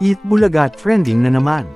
Eat Bulaga trending na naman.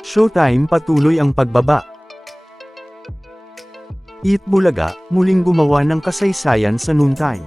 Showtime patuloy ang pagbaba. Eat Bulaga, muling gumawa ng kasaysayan sa noontime.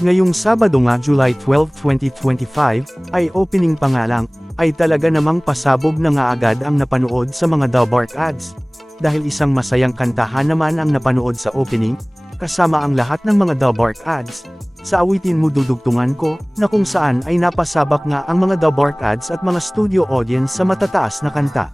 Ngayong Sabado nga July 12, 2025, ay opening pa nga lang, ay talaga namang pasabog na nga agad ang napanood sa mga Dalbark ads. Dahil isang masayang kantahan naman ang napanood sa opening, kasama ang lahat ng mga Dalbark ads. Sa awitin mo dudugtungan ko, na kung saan ay napasabak nga ang mga Dalbark ads at mga studio audience sa matataas na kanta.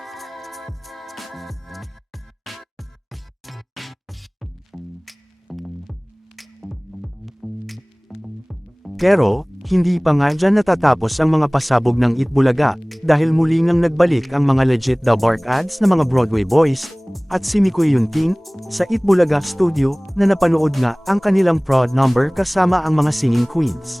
Pero, hindi pa nga dyan natatapos ang mga pasabog ng Itbulaga, dahil muli ngang nagbalik ang mga legit The Bark ads na mga Broadway boys, at si Mikoy Yunting, sa Itbulaga Studio, na napanood nga ang kanilang prod number kasama ang mga singing queens.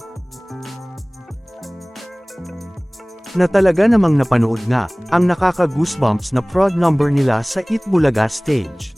Na talaga namang napanood nga, ang nakaka-goosebumps na prod number nila sa Itbulaga stage.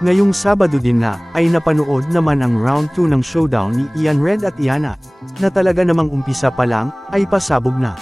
Ngayong Sabado din na, ay napanood naman ang round 2 ng showdown ni Ian Red at Iana, na talaga namang umpisa pa lang, ay pasabog na.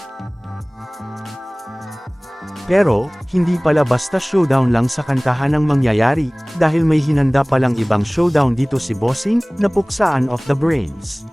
Pero, hindi pala basta showdown lang sa kantahan ang mangyayari, dahil may hinanda palang ibang showdown dito si Bossing, na puksaan of the brains.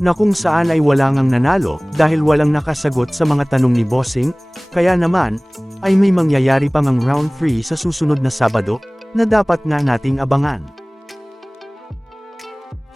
Na kung saan ay wala ngang nanalo, dahil walang nakasagot sa mga tanong ni Bossing, kaya naman, ay may mangyayari pang ang round 3 sa susunod na Sabado, na dapat nga nating abangan.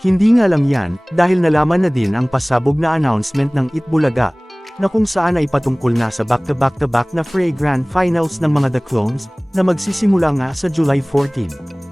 Hindi nga lang yan, dahil nalaman na din ang pasabog na announcement ng Itbulaga, na kung saan ay patungkol nga sa back-to-back-to-back na Frey Grand Finals ng mga The Clones, na magsisimula nga sa July 14.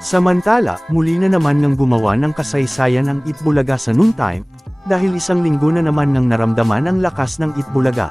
Samantala, muli na naman ngang gumawa ng kasaysayan ang Itbulaga sa noontime, dahil isang linggo na naman ngang naramdaman ang lakas ng Itbulaga.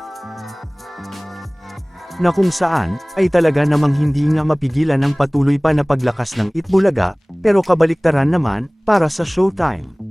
Na kung saan, ay talaga namang hindi nga mapigilan ang patuloy pa na paglakas ng Itbulaga, pero kabaliktaran naman, para sa showtime.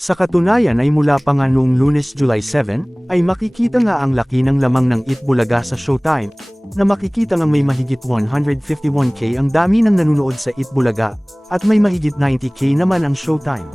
Sa katunayan ay mula pa nga noong lunes July 7, ay makikita nga ang laki ng lamang ng Itbulaga sa Showtime, na makikita nga may mahigit 151k ang dami ng nanunood sa Itbulaga, at may mahigit 90k naman ang Showtime.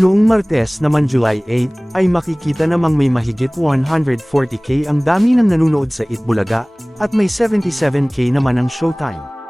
Noong Martes naman July 8, ay makikita namang may mahigit 140k ang dami ng nanunood sa Itbulaga, at may 77k naman ang Showtime.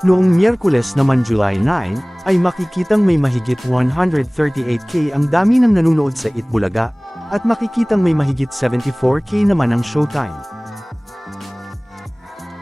Noong Miyerkules naman July 9, ay makikitang may mahigit 138k ang dami ng nanunood sa Itbulaga, at makikitang may mahigit 74k naman ang Showtime.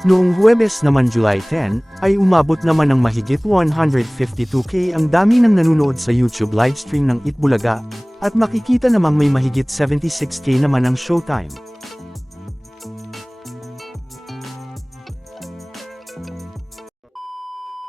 Noong Huwebes naman July 10, ay umabot naman ng mahigit 152k ang dami ng nanunood sa YouTube livestream ng Itbulaga, at makikita namang may mahigit 76k naman ang Showtime.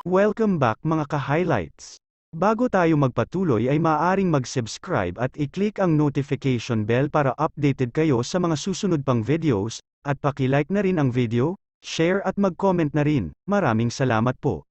Welcome back mga ka-highlights. Bago tayo magpatuloy ay maaaring mag-subscribe at i-click ang notification bell para updated kayo sa mga susunod pang videos, at paki-like na rin ang video, share at mag-comment na rin. Maraming salamat po.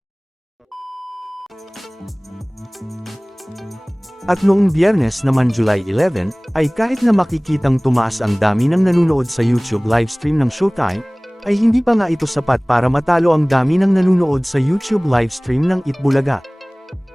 At noong biyernes naman July 11, ay kahit na makikitang tumaas ang dami ng nanunood sa YouTube livestream ng Showtime, ay hindi pa nga ito sapat para matalo ang dami ng nanunood sa YouTube livestream ng Itbulaga.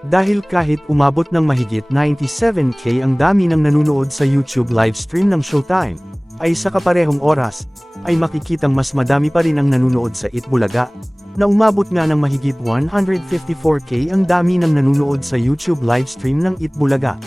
Dahil kahit umabot ng mahigit 97k ang dami ng nanunood sa YouTube livestream ng Showtime, ay sa kaparehong oras, ay makikitang mas madami pa rin ang nanunood sa Itbulaga, na umabot nga ng mahigit 154k ang dami ng nanunood sa YouTube livestream ng Itbulaga.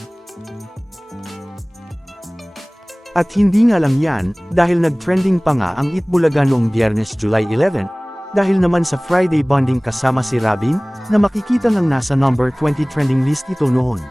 At hindi nga lang yan, dahil nag-trending pa nga ang Itbulaga noong Biyernes July 11, dahil naman sa Friday bonding kasama si Rabin, na makikita ng nasa number 20 trending list ito noon.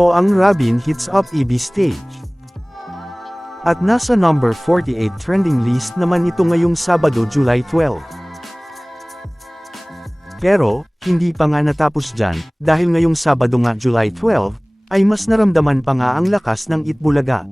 O ang Rabin Hits Up EB Stage. At nasa number 48 trending list naman ito ngayong Sabado July 12. Pero, hindi pa nga natapos dyan, dahil ngayong Sabado nga July 12, ay mas naramdaman pa nga ang lakas ng Itbulaga.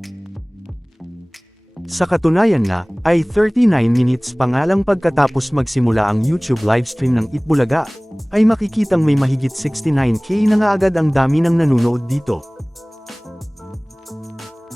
Sa katunayan nga, ay 39 minutes pa nga lang pagkatapos magsimula ang YouTube livestream ng Itbulaga, ay makikitang may mahigit 69k na nga agad ang dami ng nanonood dito.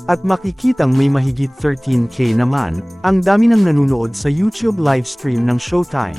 At makikitang may mahigit 13k naman, ang dami ng nanonood sa YouTube livestream ng Showtime.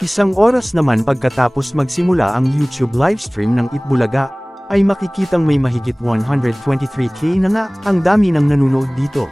Isang oras naman pagkatapos magsimula ang YouTube livestream ng Itbulaga, ay makikitang may mahigit 123k na nga ang dami ng nanonood dito.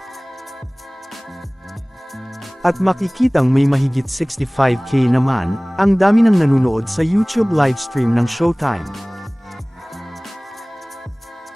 At makikitang may mahigit 65k naman ang dami ng nanonood sa YouTube livestream ng Showtime.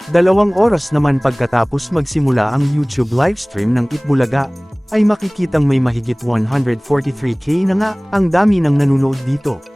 Dalawang oras naman pagkatapos magsimula ang YouTube livestream ng Itbulaga, ay makikitang may mahigit 143k na nga ang dami ng nanonood dito.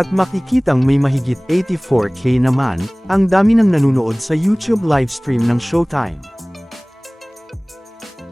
At makikitang may mahigit 84k naman ang dami ng nanonood sa YouTube livestream ng Showtime.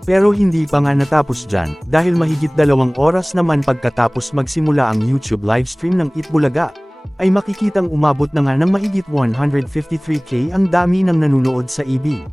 Pero hindi pa nga natapos dyan, dahil mahigit dalawang oras naman pagkatapos magsimula ang YouTube livestream ng Itbulaga, ay makikitang umabot na nga ng mahigit 153k ang dami ng nanonood sa EB.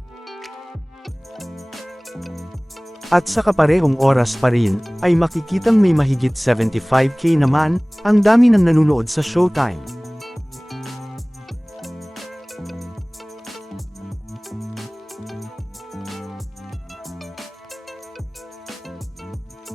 At sa kaparehong oras pa rin, ay makikitang may mahigit 75k naman, ang dami ng nanonood sa Showtime.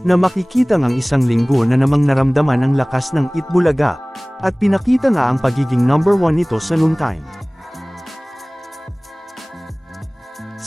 Na makikita ang isang linggo na namang naramdaman ang lakas ng Itbulaga, at pinakita nga ang pagiging number one nito sa noontime.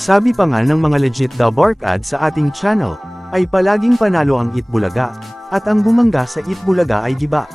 Sabi pa nga ng mga legit daw bark ad sa ating channel, ay palaging panalo ang Itbulaga, at ang bumangga sa Itbulaga ay giba.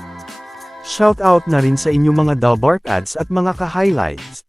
Shout out na rin sa inyong mga daw bark ads at mga ka-highlights.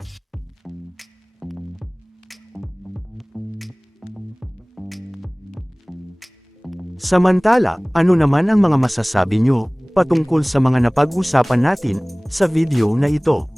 Samantala, ano naman ang mga masasabi nyo, patungkol sa mga napag-usapan natin, sa video na ito?